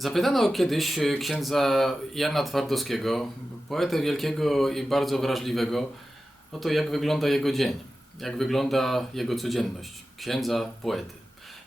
Zapytano kiedyś e, księdza Jana Twardowskiego, poetę wielkiego i bardzo wrażliwego, o to, jak wygląda jego dzień, jak wygląda jego codzienność, księdza poety.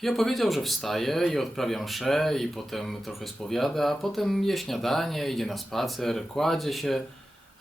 I opowiedział, że wstaje i odprawia mszę, i potem trochę spowiada, a potem je śniadanie, idzie na spacer, kładzie się,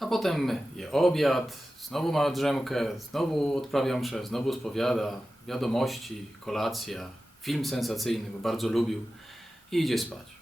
a potem je obiad, znowu ma drzemkę, znowu odprawia mszę, znowu spowiada, wiadomości, kolacja, film sensacyjny, bo bardzo lubił i idzie spać.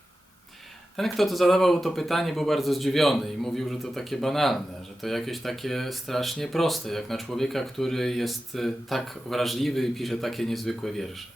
Ten, kto to zadawał to pytanie, był bardzo zdziwiony i mówił, że to takie banalne, że to jakieś takie strasznie proste, jak na człowieka, który jest y, tak wrażliwy i pisze takie niezwykłe wiersze.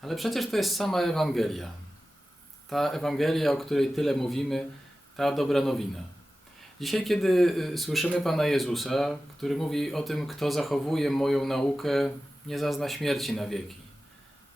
Ale przecież to jest sama Ewangelia. Ta Ewangelia, o której tyle mówimy, ta dobra nowina. Dzisiaj, kiedy y, słyszymy Pana Jezusa, który mówi o tym, kto zachowuje moją naukę, nie zazna śmierci na wieki,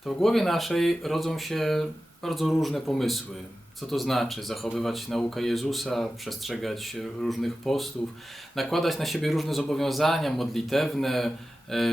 to w głowie naszej rodzą się bardzo różne pomysły. Co to znaczy zachowywać naukę Jezusa, przestrzegać różnych postów, nakładać na siebie różne zobowiązania modlitewne e,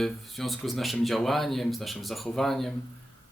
w związku z naszym działaniem, z naszym zachowaniem.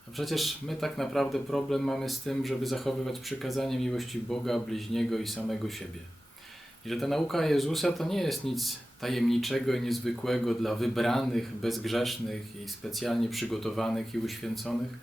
A przecież my tak naprawdę problem mamy z tym, żeby zachowywać przykazanie miłości Boga, bliźniego i samego siebie. I że ta nauka Jezusa to nie jest nic tajemniczego i niezwykłego dla wybranych, bezgrzesznych i specjalnie przygotowanych i uświęconych,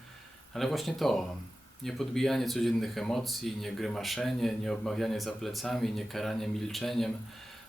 ale właśnie to, nie podbijanie codziennych emocji, nie grymaszenie, nie obmawianie za plecami, nie karanie milczeniem,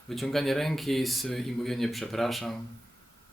wyciąganie ręki i mówienie przepraszam,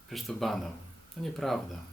przecież to banał. To nieprawda.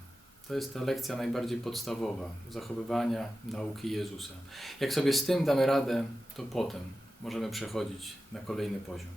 To jest ta lekcja najbardziej podstawowa zachowywania nauki Jezusa. Jak sobie z tym damy radę, to potem możemy przechodzić na kolejny poziom.